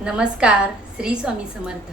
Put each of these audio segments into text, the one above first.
नमस्कार श्री स्वामी समर्थ.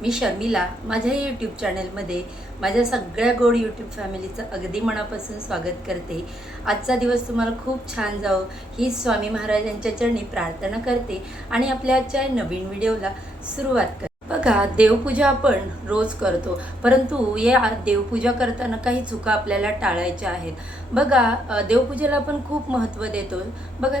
मी शर्मिला. माझ्या यूट्यूब चॅनलमध्ये माझ्या सगळ्या गोड यूट्यूब फॅमिलीचं अगदी मनापासून स्वागत करते. आजचा दिवस तुम्हाला खूप छान जावो. ही स्वामी महाराजांच्या चरणी प्रार्थना करते आणि आपल्या आजच्या नवीन व्हिडिओला सुरुवात करते. बघा देवपूजा आपण रोज करतो. परंतु या देवपूजा करताना काही चुका आपल्याला टाळायच्या आहेत. बघा देवपूजेला आपण खूप महत्त्व देतो. बघा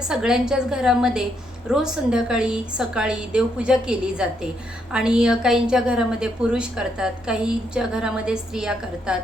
सगळ्यांच्याच घरामध्ये रोज संध्याकाळी सकाळी देवपूजा केली जाते. आणि काहींच्या घरामध्ये पुरुष करतात काहींच्या घरामध्ये स्त्रिया करतात.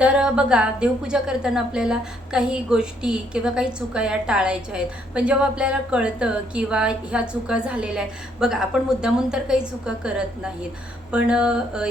तर बघा देवपूजा करताना आपल्याला काही गोष्टी किंवा काही चुका या टाळायच्या आहेत. पण जेव्हा आपल्याला कळतं किंवा ह्या चुका झालेल्या आहेत बघा आपण मुद्दामून तर काही चुका करत नाहीत. पण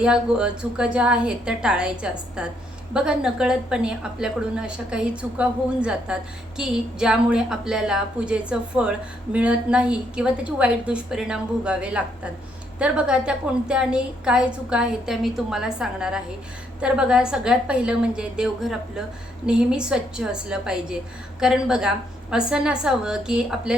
या गो- चुका ज्या आहेत त्या टाळायच्या असतात. बघा नकळतपणे आपल्याकडून अशा काही चुका होऊन जातात की ज्यामुळे आपल्याला पूजेचं फळ मिळत नाही किंवा त्याचे वाईट दुष्परिणाम भोगावे लागतात. तर बघा त्या कोणत्या आणि काय चुका आहेत त्या मी तुम्हाला सांगणार आहे. तर बघा सगळ्यात पहिलं म्हणजे देवघर आपलं नेहमी स्वच्छ असलं पाहिजे. कारण बघा असं नसावं की आपल्या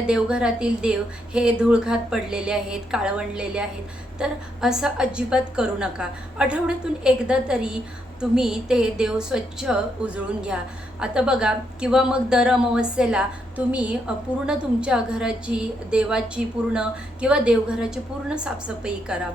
देवघरातील देव हे धुळखात पडलेले आहेत काळवंडलेले आहेत. तर असं अजिबात करू नका. आठवड्यातून एकदा तरी तुम्ही ते देव स्वच्छ उजळून घ्या. आता बघा किंवा मग दर अमावस्येला तुम्ही पूर्ण तुमच्या घराची देवाची पूर्ण किंवा देवघराची पूर्ण साफसफाई करा.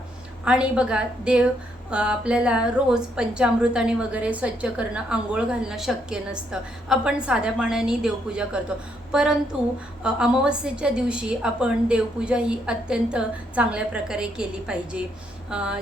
आणि बघा देव आपल्याला रोज पंचामृताने वगैरे स्वच्छ करणं आंघोळ घालणं शक्य नसतं. आपण साध्या पाण्याने देवपूजा करतो. परंतु अमावस्येच्या दिवशी आपण देवपूजा ही अत्यंत चांगल्या प्रकारे केली पाहिजे.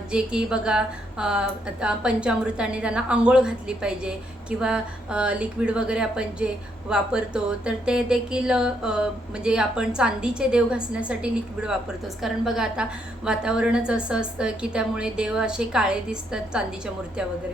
जे की बघा आता पंचामृताने त्यांना आंघोळ घातली पाहिजे किंवा लिक्विड वगैरे आपण जे वापरतो तर ते देखील म्हणजे आपण चांदीचे देव घासण्यासाठी लिक्विड वापरतोच. कारण बघा आता वातावरणच असं असतं की त्यामुळे देव असे काळे दिसतात चांदीच्या मूर्त्या वगैरे.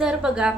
तर बघा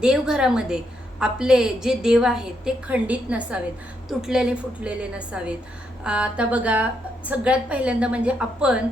देवघरामध्ये आपले जे देव आहेत ते खंडित नसावेत तुटलेले फुटलेले नसावेत. आता बघा सगळ्यात पहिल्यांदा म्हणजे आपण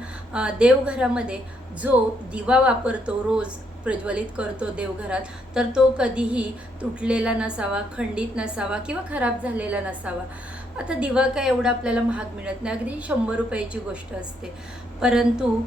देवघरामध्ये जो दिवा वापरतो रोज प्रज्वलित करतो देवघरात तर तो कधीही तुटलेला नसावा खंडित नसावा किंवा खराब झालेला नसावा. आता दिवा काय एवढा आपल्याला महाग मिळत नाही. अगदी शंभर रुपयाची गोष्ट असते. परंतु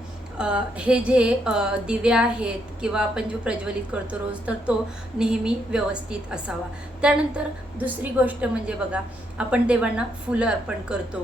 हे जे दिवे आहेत किंवा आपण जो प्रज्वलित करतो रोज तर तो नेहमी व्यवस्थित असावा. त्यानंतर दुसरी गोष्ट म्हणजे बघा आपण देवांना फुलं अर्पण करतो.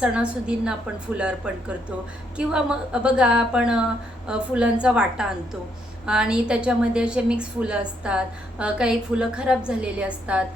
सणासुदींना आपण फुलं अर्पण करतो. किंवा मग बघा आपण फुलांचा वाटा आणतो. आणि त्याच्यामध्ये असे मिक्स फुलं असतात. काही फुलं खराब झालेली असतात.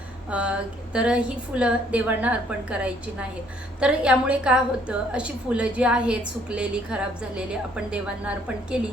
तर ही फुलं देवांना अर्पण करायची नाहीत. तर यामुळे काय होतं अशी फुलं जी आहेत सुकलेली खराब झालेली आपण देवांना अर्पण केली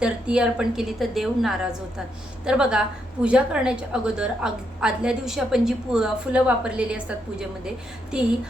तर ती अर्पण केली तर देव नाराज होतात. तर बघा पूजा करण्याच्या अगोदर आग आदल्या दिवशी आपण जी पु फुलं वापरलेली असतात पूजेमध्ये ती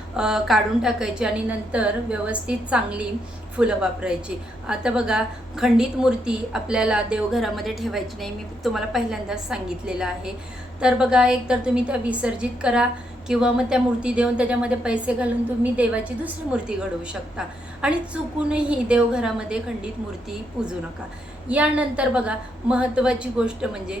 काढून टाकायची आणि नंतर व्यवस्थित चांगली फुलं वापरायची. आता बघा खंडित मूर्ती आपल्याला देवघरामध्ये ठेवायची नाही मी तुम्हाला पहिल्यांदाच सांगितलेलं आहे. तर बघा एक तर तुम्ही त्या विसर्जित करा किंवा मग त्या मूर्ती देऊन त्याच्यामध्ये पैसे घालून तुम्ही देवाची दुसरी मूर्ती घडवू शकता. आणि चुकूनही देवघरामध्ये खंडित मूर्ती पूजू नका. यानंतर बघा महत्त्वाची गोष्ट म्हणजे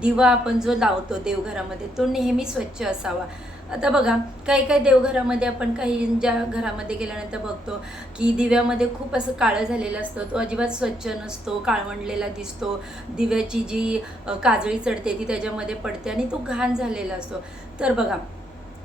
दिवा आपण जो लावतो देवघरामध्ये तो नेहमी स्वच्छ असावा. आता बघा काही काही देवघरामध्ये आपण काही ज्या घरामध्ये गेल्यानंतर बघतो की दिव्यामध्ये खूप असं काळं झालेलं असतं तो अजिबात स्वच्छ नसतो काळवंडलेला दिसतो. दिव्याची जी काजळी चढते ती त्याच्यामध्ये पडते आणि तो घाण झालेला असतो. तर बघा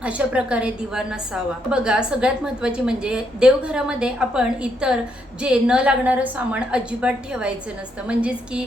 अशा प्रकारे दिवा नसावा. बघा सगळ्यात महत्त्वाची म्हणजे देवघरामध्ये आपण इतर जे न लागणारं सामान अजिबात ठेवायचं नसतं. म्हणजेच की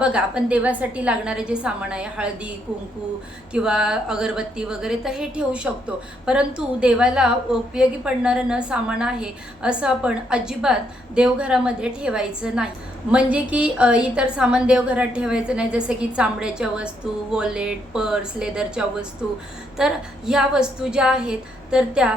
बघा आपण देवासाठी लागणारे जे सामान आहे हळदी कुंकू किंवा अगरबत्ती वगैरे तर हे ठेवू शकतो. परंतु देवाला उपयोगी पडणारं न सामान आहे असं आपण अजिबात देवघरामध्ये ठेवायचं नाही. म्हणजे की इतर सामान देवघरात ठेवायचं नाही जसं की चांबड्याच्या वस्तू वॉलेट पर्स लेदरच्या वस्तू. तर ह्या वस्तू ज्या आहेत तर त्या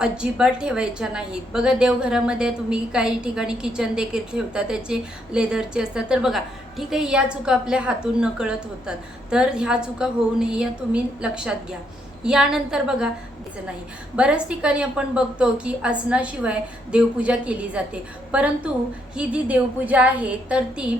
अजिबात ठेवायच्या नाहीत. बघा देवघरामध्ये तुम्ही काही ठिकाणी किचन देखील ठेवता त्याचे लेदरचे असतात. तर बघा ठीक आहे या चुका आपल्या हातून नकळत होतात. तर ह्या चुका होऊ नये या तुम्ही लक्षात घ्या. यानंतर बघा नाही. बऱ्याच ठिकाणी आपण बघतो की आसनाशिवाय देवपूजा केली जाते. परंतु ही जी देवपूजा आहे तर ती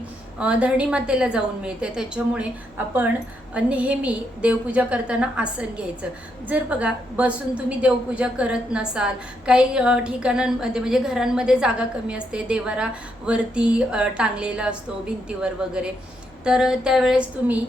धरणी मातेला जाऊन मिळते. त्याच्यामुळे आपण नेहमी देवपूजा करताना आसन घ्यायचं. जर बघा बसून तुम्ही देवपूजा करत नसाल काही ठिकाणांमध्ये म्हणजे घरांमध्ये जागा कमी असते देवारावरती वरती टांगलेला असतो भिंतीवर वगैरे तर त्यावेळेस तुम्ही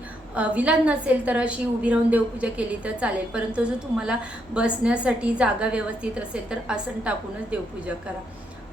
विलान नसेल तर अशी उभी राहून देवपूजा केली तर चालेल. परंतु जर तुम्हाला बसण्यासाठी जागा व्यवस्थित असेल तर आसन टाकूनच देवपूजा करा.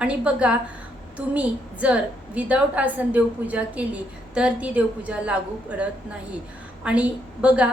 आणि बघा तुम्ही जर विदाऊट आसन देवपूजा केली तर ती देवपूजा लागू पडत नाही. आणि बघा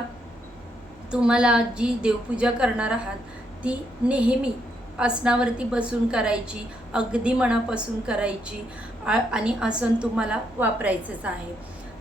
तुम्हाला जी देवपूजा करणार आहात ती नेहमी आसनावरती बसून करायची अगदी मनापासून करायची आणि आसन तुम्हाला वापरायचंच आहे.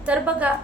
तर बघा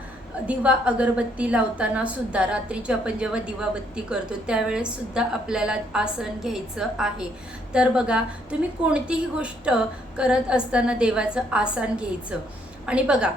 दिवा अगरबत्ती लावताना सुद्धा रात्रीची आपण जेव्हा दिवाबत्ती करतो त्यावेळेस सुद्धा आपल्याला आसन घ्यायचं आहे. तर बघा तुम्ही कोणतीही गोष्ट करत असताना देवाचं आसन घ्यायचं. आणि बघा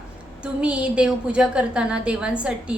तुम्ही देवपूजा करताना देवांसाठी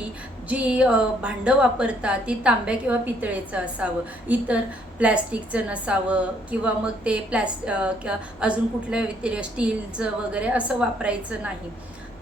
जी भांडं वापरता ती तांब्या किंवा पितळेचं असावं इतर प्लॅस्टिकचं नसावं किंवा मग ते प्लॅस किंवा अजून कुठल्या व्यतिरिक्त स्टीलचं वगैरे असं वापरायचं नाही.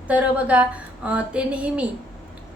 तर बघा ते नेहमी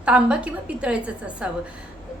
तांबा किंवा पितळेचंच असावं.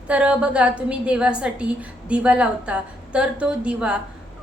तर बघा तुम्ही देवासाठी दिवा लावता तर तो दिवा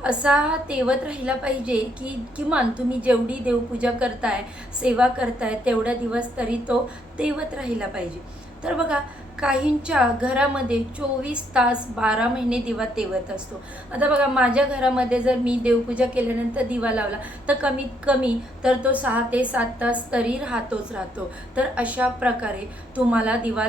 असा तेवत राहिला पाहिजे की किमान तुम्ही जेवढी देवपूजा करताय सेवा करताय तेवढा दिवस तरी तो तेवत राहिला पाहिजे. तर बघा काहींच्या घरामध्ये चोवीस तास बारा महिने दिवा तेवत असतो. आता बघा माझ्या घरामध्ये जर मी देवपूजा केल्यानंतर दिवा लावला तर कमीत कमी तर तो सहा ते सात तास तरी राहतोच राहतो. तर अशा प्रकारे तुम्हाला दिवा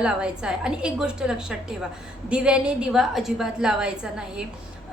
लावायचा आहे. आणि एक गोष्ट लक्षात ठेवा दिव्याने दिवा अजिबात लावायचा नाही.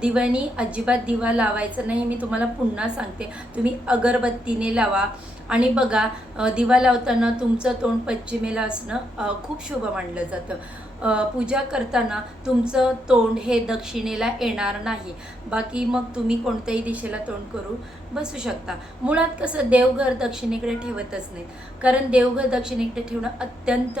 दिव्यानी अजिबात दिवा लावायचा नाही मी तुम्हाला पुन्हा सांगते. तुम्ही अगरबत्तीने लावा. आणि बघा दिवा लावताना तुमचं तोंड पश्चिमेला असणं खूप शुभ मानलं जातं. पूजा करताना तुमचं तोंड हे दक्षिणेला येणार नाही. बाकी मग तुम्ही कोणत्याही दिशेला तोंड करू बसू शकता. मुळात कसं देवघर दक्षिणेकडे ठेवतच नाही. कारण देवघर दक्षिणेकडे ठेवणं अत्यंत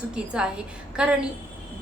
चुकीचं आहे. कारण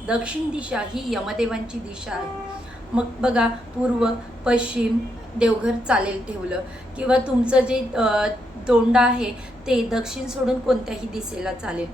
दक्षिण दिशा ही यमदेवांची दिशा आहे. मग बघा पूर्व पश्चिम देवघर चालेल ठेवलं. किंवा तुमचं जे अ, तोंड आहे ते दक्षिण सोडून कोणत्याही दिशेला चालेल.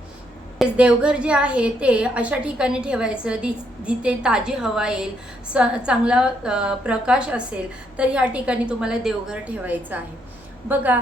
देवघर जे आहे ते अशा ठिकाणी ठेवायचं दि जिथे ताजी हवा येईल स चांगला प्रकाश असेल तर ह्या ठिकाणी तुम्हाला देवघर ठेवायचं आहे. बघा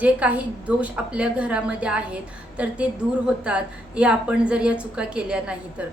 जे काही दोष आपल्या घरामध्ये आहेत तर ते दूर होतात या आपण जर या चुका केल्या नाही तर.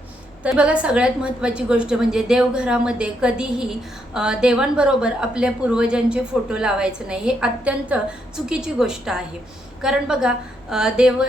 तर बघा सगळ्यात महत्त्वाची गोष्ट म्हणजे देवघरामध्ये कधीही देवांबरोबर आपल्या पूर्वजांचे फोटो लावायचे नाही हे अत्यंत चुकीची गोष्ट आहे. कारण बघा देव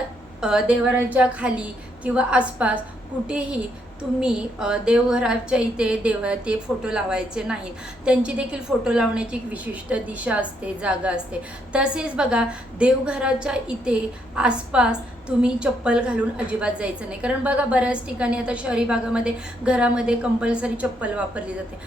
अ, देवाराच्या खाली किंवा आसपास कुठेही तुम्ही देवघराच्या इथे देव ते फोटो लावायचे नाहीत. त्यांची देखील फोटो लावण्याची एक विशिष्ट दिशा असते जागा असते. तसेच बघा देवघराच्या इथे आसपास तुम्ही चप्पल घालून अजिबात जायचं नाही. कारण बघा बऱ्याच ठिकाणी आता शहरी भागामध्ये घरामध्ये कंपल्सरी चप्पल वापरली जाते.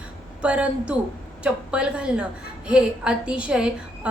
परंतु चप्पल घालणं हे अतिशय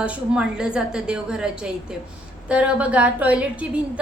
शुभ मानलं जातं देवघराच्या इथे. तर बघा टॉयलेटची भिंत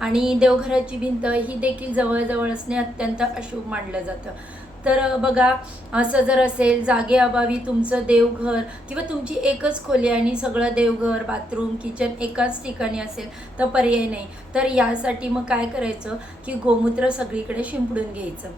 आणि देवघराची भिंत ही देखील जवळजवळ असणे अत्यंत अशुभ मानलं जातं. तर बघा असं जर असेल जागेअभावी तुमचं देवघर किंवा तुमची एकच खोली आणि सगळं देवघर बाथरूम किचन एकाच ठिकाणी असेल तर पर्याय नाही. तर यासाठी मग काय करायचं की गोमूत्र सगळीकडे शिंपडून घ्यायचं.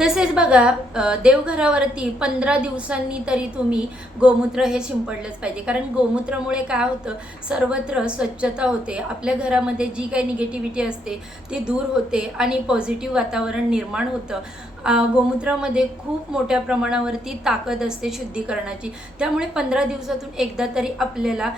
तसेच बघा देवघरावरती पंधरा दिवसांनी तरी तुम्ही गोमूत्र हे शिंपडलंच पाहिजे. कारण गोमूत्रामुळे काय होतं सर्वत्र स्वच्छता होते. आपल्या घरामध्ये जी काही निगेटिव्हिटी असते ती दूर होते आणि पॉझिटिव्ह वातावरण निर्माण होतं. गोमूत्रामध्ये खूप मोठ्या प्रमाणावरती ताकद असते शुद्धीकरणाची. त्यामुळे पंधरा दिवसातून एकदा तरी आपल्याला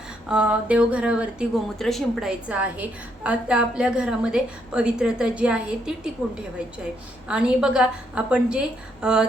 देवघरावरती गोमूत्र शिंपडायचं आहे. आता आपल्या घरामध्ये पवित्रता जी आहे ती टिकून ठेवायची आहे. आणि बघा आपण जे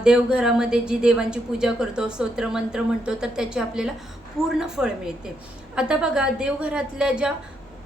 देवघरामध्ये जी देवांची पूजा करतो स्तोत्रमंत्र म्हणतो तर त्याचे आपल्याला पूर्ण फळ मिळते. आता बघा देवघरातल्या ज्या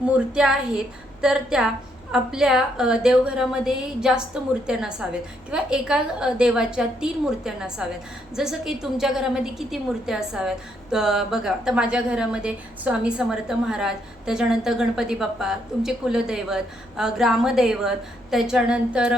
मूर्त्या आहेत तर त्या आपल्या देवघरामध्ये जास्त मूर्त्या नसाव्यात किंवा एका देवाच्या तीन मूर्त्या नसाव्यात. जसं की तुमच्या घरामध्ये किती मूर्त्या असाव्यात? बघा तर माझ्या घरामध्ये स्वामी समर्थ महाराज त्याच्यानंतर गणपती बाप्पा तुमचे कुलदैवत ग्रामदैवत त्याच्यानंतर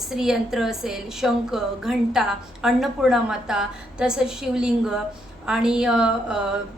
श्रीयंत्र असेल शंख घंटा अन्नपूर्णा माता तसंच शिवलिंग आणि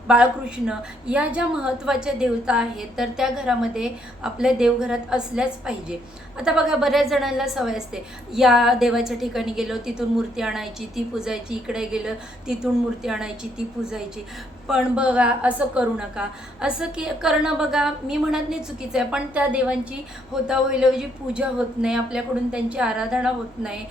बाळकृष्ण या ज्या महत्त्वाच्या देवता आहेत तर त्या घरामध्ये आपल्या देवघरात असल्याच पाहिजे. आता बघा बऱ्याच जणांना सवय असते. या देवाच्या ठिकाणी गेलो तिथून मूर्ती आणायची ती पूजायची. इकडे गेलं तिथून मूर्ती आणायची ती पूजायची. पण बघा असं करू नका. असं की करणं बघा मी म्हणत नाही चुकीचं आहे पण त्या देवांची होता होईलऐवजी पूजा होत नाही आपल्याकडून त्यांची आराधना होत नाही.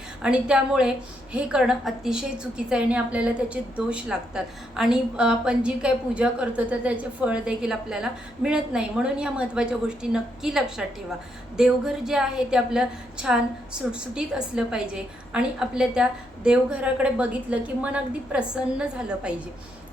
आणि त्यामुळे हे करणं अतिशय चुकीचं आहे आणि आपल्याला त्याचे दोष लागतात. आणि आपण जी काही पूजा करतो तर त्याचे फळ देखील आपल्याला मिळत नाही. म्हणून या महत्त्वाच्या गोष्टी नक्की लक्षात ठेवा. देवघर जे आहे ते आपलं छान सुटसुटीत असलं पाहिजे. आणि आपल्या त्या देवघराकडे बघितलं की मन अगदी प्रसन्न झालं पाहिजे.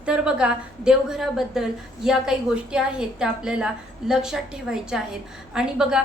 तर बघा देवघराबद्दल या काही गोष्टी आहेत त्या आपल्याला लक्षात ठेवायच्या आहेत. आणि बघा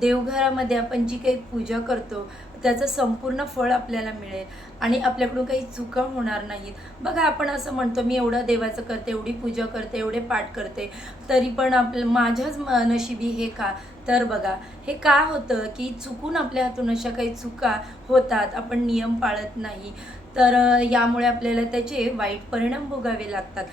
देवघरामध्ये आपण जी काही पूजा करतो त्याचं संपूर्ण फळ आपल्याला मिळेल. आणि आपल्याकडून काही चुका होणार नाहीत. बघा आपण असं म्हणतो मी एवढं देवाचं करते एवढी पूजा करते एवढे पाठ करते तरी पण आपलं माझ्याच नशिबी हे का? तर बघा हे का होतं की चुकून आपल्या हातून अशा काही चुका होतात आपण नियम पाळत नाही. तर यामुळे आपल्याला त्याचे वाईट परिणाम भोगावे लागतात.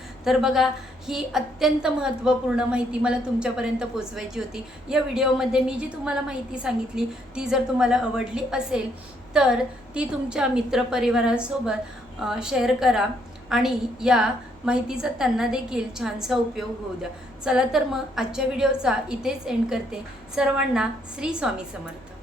तर बघा ही अत्यंत महत्त्वपूर्ण माहिती मला तुमच्यापर्यंत पोचवायची होती. या व्हिडिओमध्ये मी जी तुम्हाला माहिती सांगितली ती जर तुम्हाला आवडली असेल तर ती तुमच्या मित्रपरिवारासोबत शेअर करा आणि या माहितीचा त्यांना देखील छानसा उपयोग होऊ द्या. चला तर मग आजच्या व्हिडिओचा इथेच एंड करते. सर्वांना श्री स्वामी समर्थ.